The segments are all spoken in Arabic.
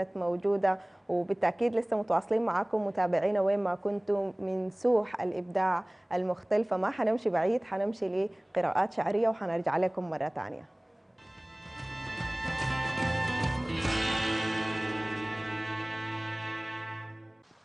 كانت موجودة وبالتأكيد لسه متواصلين معاكم متابعينا وين ما كنتم من سوح الإبداع المختلفة ما حنمشي بعيد حنمشي لقراءات شعرية وحنرجع لكم مرة تانية.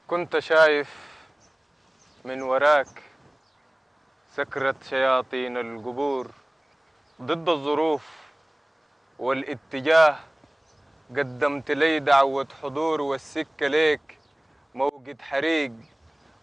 كنت شايف من وراك سكرة شياطين القبور ضد الظروف والاتجاه. قدمت لي دعوة حضور والسكة ليك موجد حريق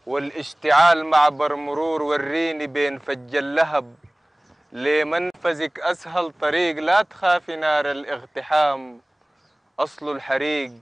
والاشتعال معبر مرور وريني بين فج اللهب. لمنفذك أسهل طريق لا تخافي نار الاغتحام. أصل الحريق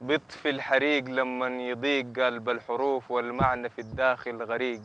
بيطفي الحريق لما يضيق قلب الحروف والمعنى في الداخل غريق.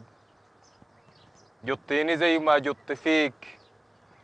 جطيني زي ما جط فيك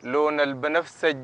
لون البنفسج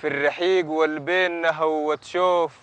في الرحيق والبين نهوة شوف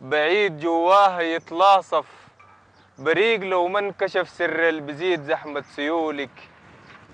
بعيد جواها يتلاصف. بريق لو ما انكشف سر البزيد زحمة سيولك.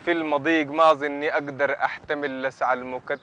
في المضيق ما ظني أقدر أحتمل لسع المكتف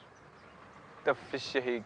في الشهيق.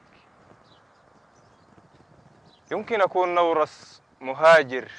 يمكن أكون نورس مهاجر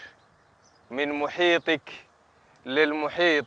من محيطك للمحيط.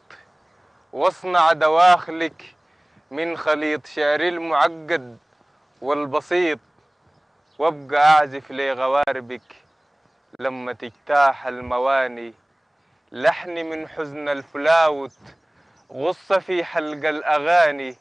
واصنع دواخلك من خليط شعري المعقد. والبسيط وابقى أعزف لغواربك لما تجتاح المواني. لحني من حزن الفلاوت غصة في حلق الأغاني.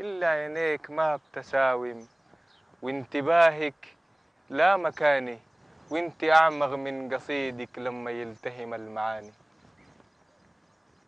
إلا عينيك ما بتساوم وانتباهك لا مكاني. وانت أعمق من قصيدك لما يلتهم المعاني.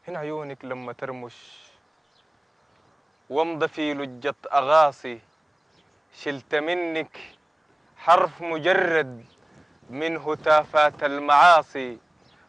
هنا عيونك لما ترمش وامضى في لجة أغاصي. شلت منك حرف مجرد من هتافات المعاصي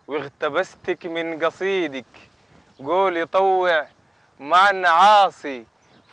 واغتبستك من قصيدك. قول يطوع معنى عاصي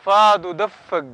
فاد ودفق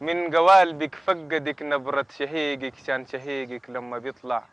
من قوالبك. فقدك نبرة شهيقك شان شهيقك لما بيطلع.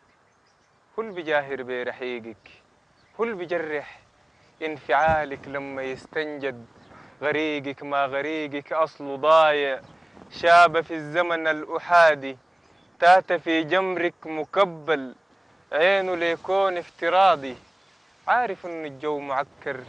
هل بجاهر برحيقك هل بجرح انفعالك لما يستنجد؟ غريقك ما غريقك أصله ضايع. شاب في الزمن الأحادي تات في جمرك مكبل عينه ليكون افتراضي. عارف إن الجو معكر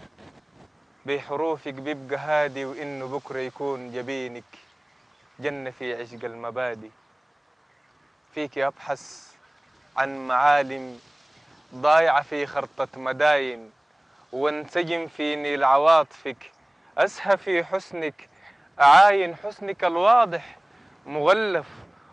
بحروفك بيبقى هادي وإنه بكرة يكون جبينك جنة في عشق المبادئ. فيك أبحث عن معالم ضايعة في خرطة مداين وانسجم في نيل عواطفك أسهى في حسنك أعاين حسنك الواضح مغلف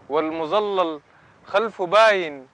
والمظلل خلفه باين.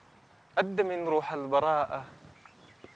أد من روح البراءة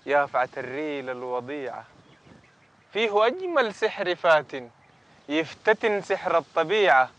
يافعة الريل الوضيعة. فيه أجمل سحر فات يفتتن سحر الطبيعة.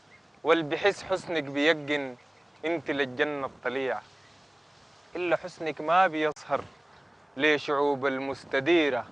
والبحس حسنك بيقن انت للجنة الطليعة. إلا حسنك ما بيظهر لشعوب المستديرة.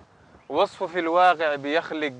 وصفه في الواقع بيخلق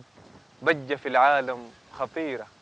ضجة في العالم خطيرة.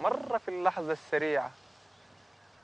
مرة في اللحظة السريعة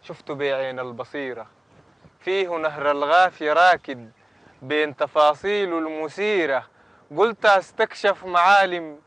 شفته بعين البصيرة. فيه نهر الغافية راكد بين تفاصيله المثيرة قلت أستكشف معالم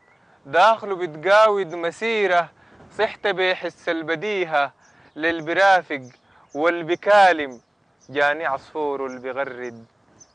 داخله بتقاود مسيرة. صحت بيحس البديهة للبرافق والبكالم. جاني عصفور اللي بغرد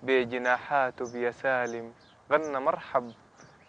بجناحاته بيسالم غنى مرحب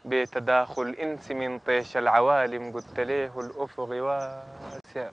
بتداخل انس من طيش العوالم قلت ليه الأفق واسع.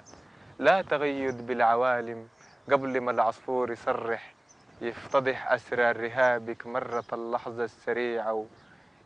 لا تغيد بالعوالم قبل ما العصفور يصرح يفتضح أسرار رهابك مرة اللحظة السريعة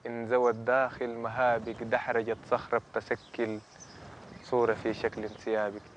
انزوى الداخل مهابك دحرجت صخرة بتسكل صورة في شكل ثيابك